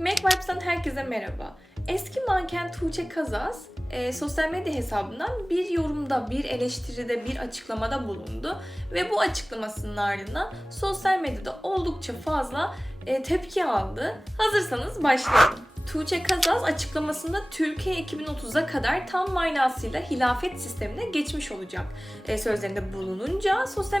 MacVibes'tan herkese merhaba. Eski manken Tuğçe Kazaz e, sosyal medya hesabından bir yorumda, bir eleştiride, bir açıklamada bulundu. Ve bu açıklamasının ardından sosyal medyada oldukça fazla e, tepki aldı. Hazırsanız başlayalım. Tuğçe Kazaz açıklamasında Türkiye 2030'a kadar tam manasıyla hilafet sistemine geçmiş olacak e, sözlerinde bulununca sosyal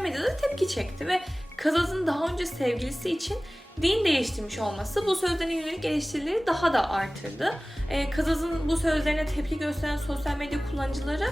medyada tepki çekti ve Kazaz'ın daha önce sevgilisi için din değiştirmiş olması bu sözlerine yönelik eleştirileri daha da artırdı. E, Kazaz'ın bu sözlerine tepki gösteren sosyal medya kullanıcıları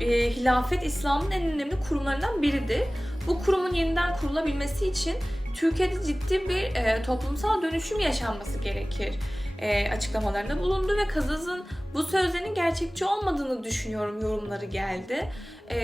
e, hilafet İslam'ın en önemli kurumlarından biridir. Bu kurumun yeniden kurulabilmesi için Türkiye'de ciddi bir e, toplumsal dönüşüm yaşanması gerekir e, açıklamalarında bulundu ve Kazaz'ın bu sözlerinin gerçekçi olmadığını düşünüyorum yorumları geldi. E,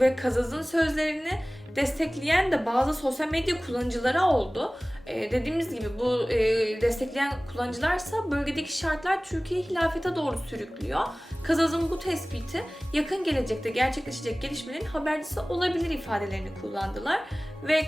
ve Kazaz'ın sözlerini destekleyen de bazı sosyal medya kullanıcıları oldu. E, dediğimiz gibi bu e, destekleyen kullanıcılarsa bölgedeki şartlar Türkiye'yi hilafete doğru sürüklüyor. Kazaz'ın bu tespiti yakın gelecekte gerçekleşecek gelişmelerin habercisi olabilir ifadelerini kullandılar ve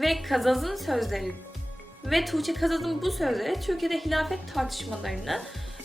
ve Kazaz'ın sözleri ve Tuğçe Kazaz'ın bu sözleri Türkiye'de hilafet tartışmalarını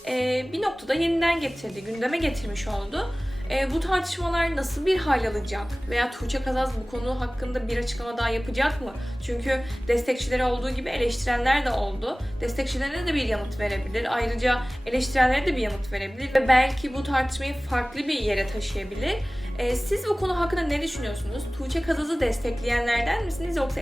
e, bir noktada yeniden getirdi, gündeme getirmiş oldu. E, bu tartışmalar nasıl bir hal alacak veya Tuğçe Kazaz bu konu hakkında bir açıklama daha yapacak mı? Çünkü destekçileri olduğu gibi eleştirenler de oldu. Destekçilerine de bir yanıt verebilir. Ayrıca eleştirenlere de bir yanıt verebilir ve belki bu tartışmayı farklı bir yere taşıyabilir. E, siz bu konu hakkında ne düşünüyorsunuz? Tuğçe Kazaz'ı destekleyenlerden misiniz yoksa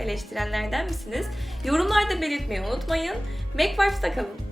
eleştirenlerden misiniz? Yorumlarda belirtmeyi unutmayın. MacVibes'ta kalın.